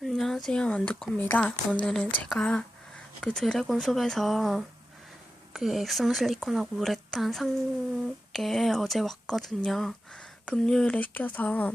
안녕하세요, 완두코입니다. 오늘은 제가 그 드래곤 숲에서 그 액상 실리콘하고 우레탄 산 게 어제 왔거든요. 금요일에 시켜서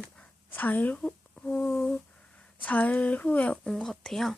4일 후, 후 4일 후에 온 것 같아요.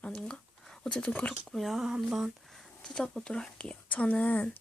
아닌가? 어제도 그렇고요. 한번 뜯어보도록 할게요. 저는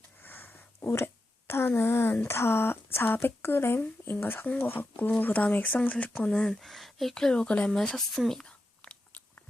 우레 탄은 다 400g인가 산 것 같고 그 다음에 액상 실리콘은 1kg을 샀습니다.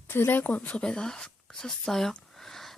드래곤 숲에서 샀어요.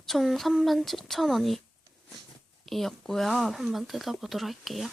총 37,000원이었고요. 한번 뜯어보도록 할게요.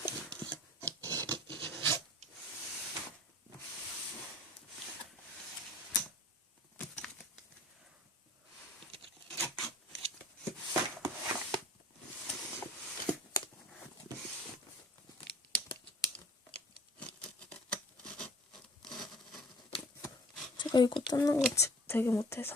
제가 이거 뜯는 거 지- 되게 못해서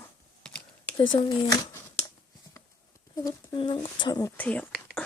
죄송해요. 이거 뜯는 거 잘 못해요.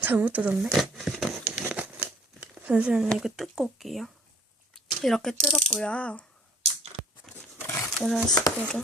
잘못 뜯었네. 잠시만요. 이거 뜯고 올게요. 이렇게 뜯었고요. 이런 식으로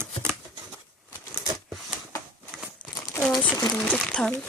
이런 식으로 우레탄,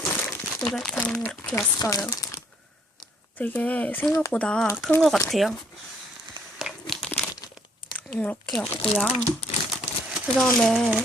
우레탄 이렇게 왔어요. 되게 생각보다 큰 것 같아요. 이렇게 왔고요. 그 다음에,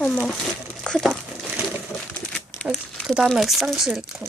어머, 크다. 그 다음에 액상 실리콘.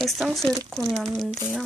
액상 실리콘이 왔는데요.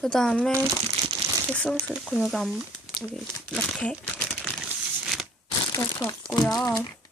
그 다음에 액상 실리콘 여기 안, 여기 이렇게. 이렇게 왔고요.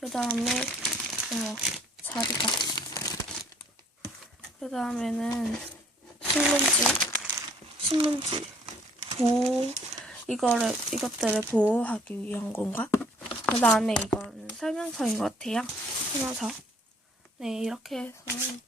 그 다음에, 어, 자리가. 그 다음에는 신문지, 신문지 보호, 이거를, 이것들을 보호하기 위한 건가? 그 다음에 이건 설명서인 것 같아요. 설명서. 네, 이렇게 해서,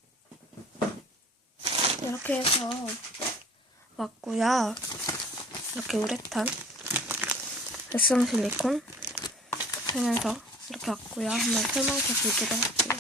이렇게 해서 왔고요. 이렇게 우레탄, 액상 실리콘, 설명서 이렇게 왔고요. 한번 설명서 보도록 할게요.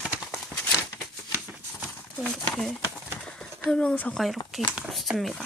이렇게 설명서가 이렇게 있습니다.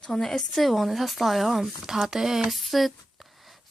저는 S1을 샀어요. 다들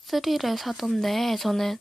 S3를 사던데 저는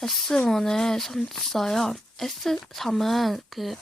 S1을 샀어요. S3은 그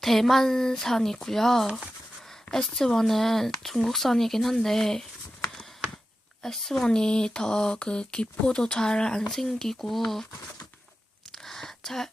대만산이고요. S1은 중국산이긴 한데 S1이 더 그 기포도 잘 안 생기고 잘,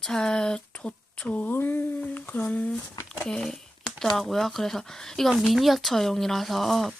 잘 조, 좋은 그런 게 있더라고요. 그래서 이건 미니어처용이라서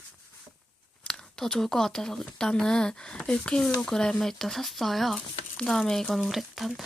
더 좋을 것 같아서 일단은 1kg을 일단 샀어요. 그 다음에 이건 우레탄,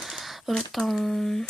우레탄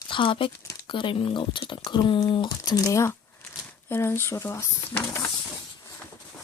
400g인가 어쨌든 그런 것 같은데요. 이런 식으로 왔습니다.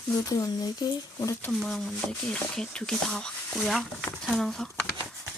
무드 만들기, 우레탄 모양 만들기 이렇게 두 개 다 왔고요. 설명서.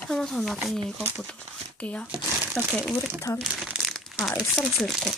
설명서 나중에 읽어보도록 할게요. 이렇게 우레탄, 아 액상 실리콘.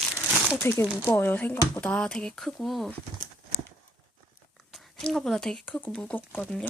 어, 되게 무거워요 생각보다. 되게 크고 생각보다 되게 크고 무겁거든요.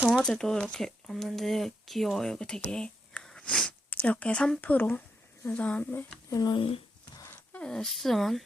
경화제도 이렇게 왔는데 귀여워요. 이거 되게 이렇게 3%. 그 다음에 이런 S1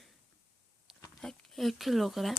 1kg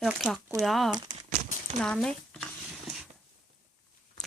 이렇게 왔고요. 그 다음에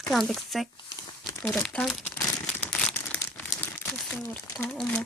그냥 백색 우레탄 백색 우레탄 어머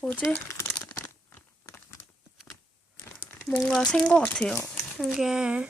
뭐지? 뭔가 센것 같아요. 이게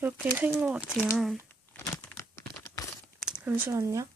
이렇게 센것 같아요. 잠시만요.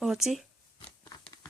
뭐지?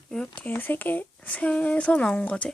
이렇게 세 개, 세서 나온 거지?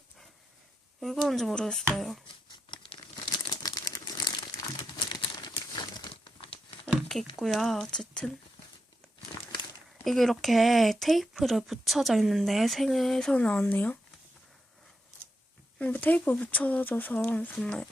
왜 그런지 모르겠어요. 있고요. 어쨌든 이게 이렇게 테이프를 붙여져 있는데 생에서 나왔네요. 근데 테이프 붙여져서 정말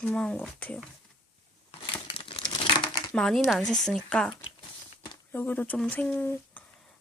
고마운 것 같아요. 많이는 안 샜으니까 여기도 좀 생,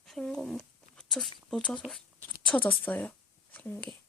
생거 붙여졌, 붙여졌어요. 생게.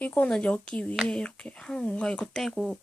이거는 여기 위에 이렇게 하는 건가? 이거 떼고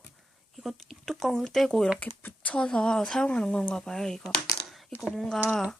이거 이 뚜껑을 떼고 이렇게 붙여서 사용하는 건가 봐요. 이거 뭔가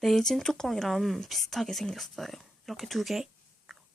레진 뚜껑이랑 비슷하게 생겼어요. 이렇게 두 개.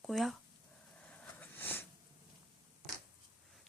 있고요.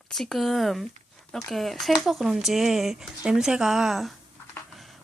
지금 이렇게 세서 그런지 냄새가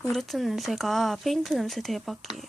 우레탄 냄새가 페인트 냄새 대박이에요.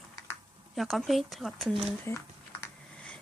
약간 페인트 같은 냄새.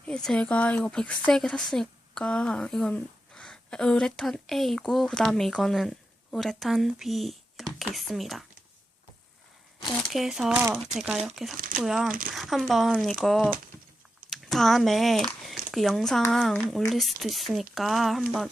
이 제가 이거 백색에 샀으니까 이건 우레탄 A이고 그 다음에 이거는 우레탄 B 이렇게 있습니다. 이렇게 해서 제가 이렇게 샀고요. 한번 이거 다음에 그 영상 올릴 수도 있으니까 한번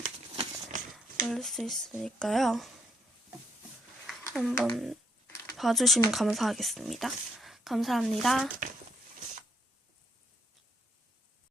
올릴 수 있으니까요. 한번 봐주시면 감사하겠습니다. 감사합니다.